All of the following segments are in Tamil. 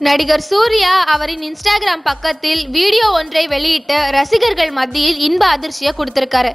நடிகர் சூர்யா அவரின் இன்ஸ்டாகிராம் பக்கத்தில் வீடியோ ஒன்றை வெளியிட்டு ரசிகர்கள் மத்தியில் இன்ப அதிர்ச்சியை கொடுத்திருக்காரு.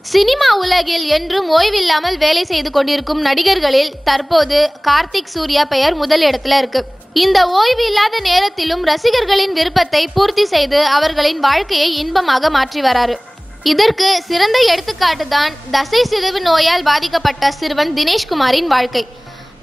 சினிமா உலகில் என்றும் ஓய்வில்லாமல் வேலை செய்து கொண்டிருக்கும் நடிகர்களில் தற்போது கார்த்திக் சூர்யா பெயர் முதல் இடத்துல இருக்கு. இந்த ஓய்வு இல்லாத நேரத்திலும் ரசிகர்களின் விருப்பத்தை பூர்த்தி செய்து அவர்களின் வாழ்க்கையை இன்பமாக மாற்றி வராரு. இதற்கு சிறந்த எடுத்துக்காட்டு தான் தசை சிதைவு நோயால் பாதிக்கப்பட்ட சிறுவன் தினேஷ்குமாரின் வாழ்க்கை.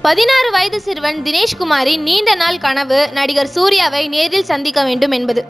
பதினாறு வயது சிறுவன் தினேஷ்குமாரின் நீண்ட நாள் கனவு நடிகர் சூர்யாவை நேரில் சந்திக்க வேண்டும் என்பது.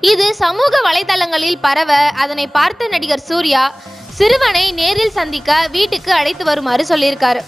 இது சமூக வலைதளங்களில் பரவ அதனை பார்த்த நடிகர் சூர்யா சிறுவனை நேரில் சந்திக்க வீட்டுக்கு அழைத்து வருமாறு சொல்லியிருக்காரு.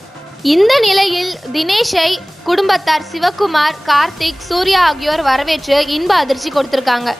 இந்த நிலையில் தினேஷை குடும்பத்தார் சிவகுமார் கார்த்திக் சூர்யா ஆகியோர் வரவேற்று இன்ப அதிர்ச்சி கொடுத்திருக்காங்க.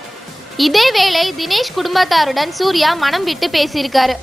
இதேவேளை தினேஷ் குடும்பத்தாருடன் சூர்யா மனம் விட்டு பேசியிருக்காரு.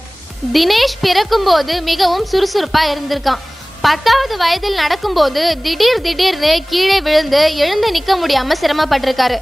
தினேஷ் பிறக்கும்போது மிகவும் சுறுசுறுப்பாக இருந்திருக்கான். பத்தாவது வயதில் நடக்கும்போது திடீர் திடீர்னு கீழே விழுந்து எழுந்து நிற்க முடியாம சிரமப்பட்டிருக்காரு.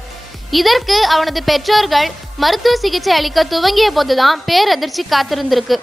இதற்கு அவனது பெற்றோர்கள் மருத்துவ சிகிச்சை அளிக்க துவங்கிய போதுதான் பேரதிர்ச்சி காத்திருந்திருக்கு.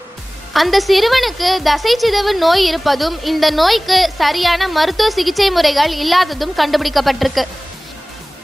அந்த சிறுவனுக்கு தசை சிதவு நோய் இருப்பதும் இந்த நோய்க்கு சரியான மருத்துவ சிகிச்சை முறைகள் இல்லாததும் கண்டுபிடிக்கப்பட்டிருக்கு.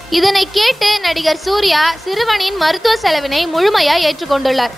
இதனை கேட்டு நடிகர் சூர்யா சிறுவனின் மருத்துவ செலவினை முழுமையாக ஏற்றுக்கொண்டுள்ளார்.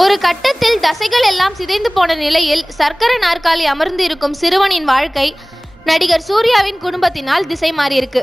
ஒரு கட்டத்தில் தசைகள் எல்லாம் சிதைந்து போன நிலையில் சர்க்கரை நாற்காலி அமர்ந்து இருக்கும் சிறுவனின் வாழ்க்கை நடிகர் சூர்யாவின் குடும்பத்தினால் திசை மாறியிருக்கு.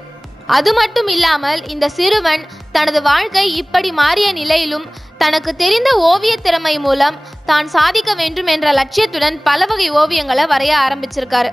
அது மட்டும் இல்லாமல் இந்த சிறுவன் தனது வாழ்க்கை இப்படி மாறிய நிலையிலும் தனக்கு தெரிந்த ஓவிய திறமை மூலம் தான் சாதிக்க வேண்டும் என்ற லட்சியத்துடன் பல வகை ஓவியங்களை வரைய ஆரம்பிச்சிருக்காரு.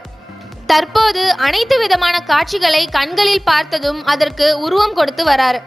தற்போது அனைத்து விதமான காட்சிகளை கண்களில் பார்த்ததும் அதற்கு உருவம் கொடுத்து வராரு.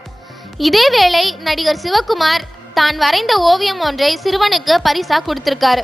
இதேவேளை நடிகர் சிவகுமார் தான் வரைந்த ஓவியம் ஒன்றை சிறுவனுக்கு பரிசா கொடுத்திருக்காரு.